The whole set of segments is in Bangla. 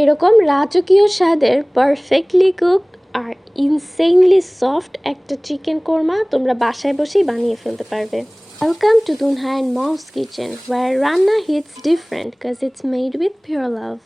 এরকম রাজকীয় স্বাদের পারফেক্টলি কুকড আর ইনসেইনলি সফট একটা চিকেন কোরমা তোমরা বাসায় বসেই বানিয়ে ফেলতে পারবে। ওয়েলকাম টু দুনহা অ্যান্ড মাউস কিচেন ওয়ার রান্না হিটস ডিফারেন্ট কাজ it's made with pure love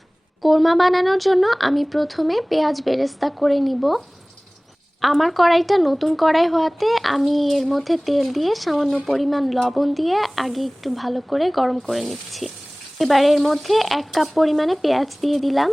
korma বানানোর জন্য আমি প্রথমে পেঁয়াজ বেরেস্তা করে নিব। আমার কড়াইটা নতুন কড়াই হওয়াতে আমি এর মধ্যে তেল দিয়ে সামান্য পরিমাণ লবণ দিয়ে আগে একটু ভালো করে গরম করে নিচ্ছি। এবার এর মধ্যে এক কাপ পরিমাণে পেঁয়াজ দিয়ে দিলাম।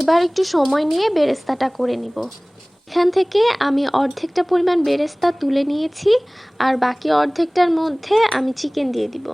এবার একটু সময় নিয়ে বেরেস্তাটা করে নিব। এখান থেকে আমি অর্ধেকটা পরিমাণ বেরেস্তা তুলে নিয়েছি আর বাকি অর্ধেকটার মধ্যে আমি চিকেন দিয়ে দিব।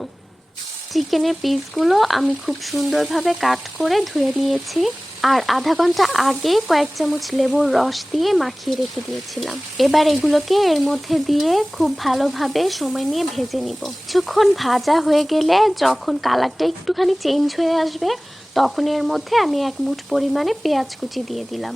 চিকেনের পিসগুলো আমি খুব সুন্দরভাবে কাট করে ধুয়ে নিয়েছি। আর আধা ঘণ্টা আগে কয়েক চামচ লেবুর রস দিয়ে মাখিয়ে রেখে দিয়েছিলাম। এবার এগুলোকে এর মধ্যে দিয়ে খুব ভালোভাবে সময় নিয়ে ভেজে নিব। কিছুক্ষণ ভাজা হয়ে গেলে যখন কালারটা একটুখানি চেঞ্জ হয়ে আসবে, তখন এর মধ্যে আমি এক মুঠ পরিমাণে পেঁয়াজ কুচি দিয়ে দিলাম।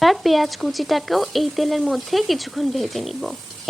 আর পেঁয়াজ কুচিটাকেও এই তেলের মধ্যে কিছুক্ষণ ভেজে নিব।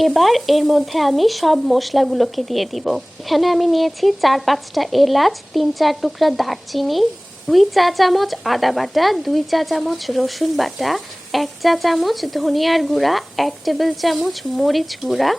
এবার এর মধ্যে আমি সব মশলাগুলোকে দিয়ে দিব। এখানে আমি নিয়েছি চার পাঁচটা এলাচ, তিন চার টুকরা দারচিনি দুই চা চামচ আদা বাটা, দুই চা চামচ রসুন বাটা, এক চা চামচ ধনিয়ার গুঁড়া, এক টেবিল চামচ মরিচ গুঁড়া,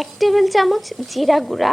এক টেবিল চামচ জিরা গুঁড়া।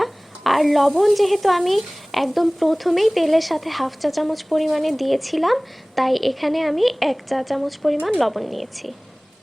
আর লবণ যেহেতু আমি একদম প্রথমেই তেলের সাথে হাফ চা চামচ পরিমাণে দিয়েছিলাম, তাই এখানে আমি এক চা চামচ পরিমাণ লবণ নিয়েছি।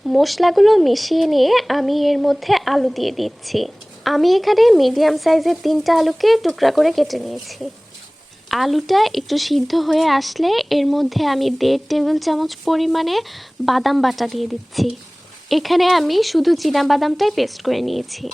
মশলাগুলো মিশিয়ে নিয়ে আমি এর মধ্যে আলু দিয়ে দিচ্ছি। আমি এখানে মিডিয়াম সাইজের তিনটা আলুকে টুকরা করে কেটে নিয়েছি। আলুটা একটু সিদ্ধ হয়ে আসলে এর মধ্যে আমি দেড় টেবিল চামচ পরিমাণে বাদাম বাটা দিয়ে দিচ্ছি। এখানে আমি শুধু চীনা বাদামটাই পেস্ট করে নিয়েছি।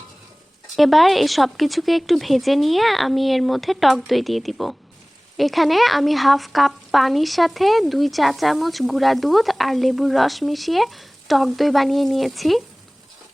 এবার এই সব কিছুকে একটু ভেজে নিয়ে আমি এর মধ্যে টক দই দিয়ে দিব। এখানে আমি হাফ কাপ পানির সাথে দুই চা চামচ গুঁড়া দুধ আর লেবুর রস মিশিয়ে টক দই বানিয়ে নিয়েছি।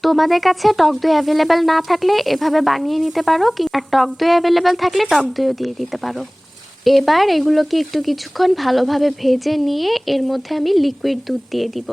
তোমাদের কাছে টক দই অ্যাভেলেবেল না থাকলে এভাবে বানিয়ে নিতে পারো আর টক দই অ্যাভেলেবেল থাকলে টক দইও দিয়ে দিতে পারো। এবার এগুলোকে একটু কিছুক্ষণ ভালোভাবে ভেজে নিয়ে এর মধ্যে আমি লিকুইড দুধ দিয়ে দিব।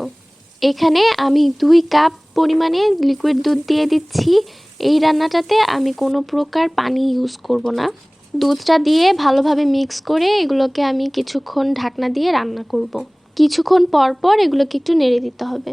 এখানে আমি দুই কাপ পরিমাণে লিকুইড দুধ দিয়ে দিচ্ছি। এই রান্নাটাতে আমি কোনো প্রকার পানি ইউজ করব না। দুধটা দিয়ে ভালোভাবে মিক্স করে এগুলোকে আমি কিছুক্ষণ ঢাকনা দিয়ে রান্না করব। কিছুক্ষণ পর পর এগুলোকে একটু নেড়ে দিতে হবে।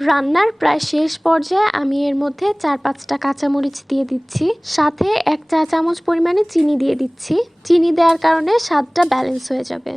রান্নার প্রায় শেষ পর্যায়ে আমি এর মধ্যে চার পাঁচটা কাঁচামরিচ দিয়ে দিচ্ছি। সাথে এক চা চামচ পরিমাণে চিনি দিয়ে দিচ্ছি। চিনি দেওয়ার কারণে স্বাদটা ব্যালেন্স হয়ে যাবে।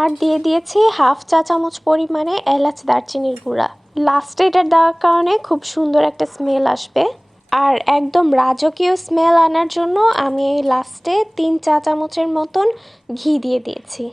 আর দিয়ে দিয়েছি হাফ চা চামচ পরিমাণে এলাচ দারচিনির গুঁড়া। লাস্টে এটা দেওয়ার কারণে খুব সুন্দর একটা স্মেল আসবে। আর একদম রাজকীয় স্মেল আনার জন্য আমি এই লাস্টে তিন চা চামচের মতন ঘি দিয়ে দিয়েছি।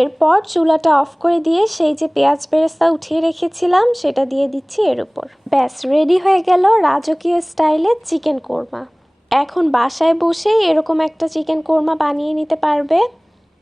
এরপর চুলাটা অফ করে দিয়ে সেই যে পেঁয়াজ বেরেস্তা উঠিয়ে রেখেছিলাম, সেটা দিয়ে দিচ্ছি এর উপর। ব্যাস, রেডি হয়ে গেল রাজকীয় স্টাইলে চিকেন কোরমা। এখন বাসায় বসেই এরকম একটা চিকেন কোরমা বানিয়ে নিতে পারবে।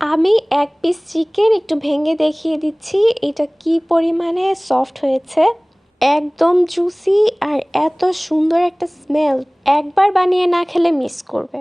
আমি এক পিস চিকেন একটু ভেঙে দেখিয়ে দিচ্ছি, এটা কি পরিমাণে সফট হয়েছে। একদম জুসি আর এত সুন্দর একটা স্মেল, একবার বানিয়ে না খেলে মিস করবে।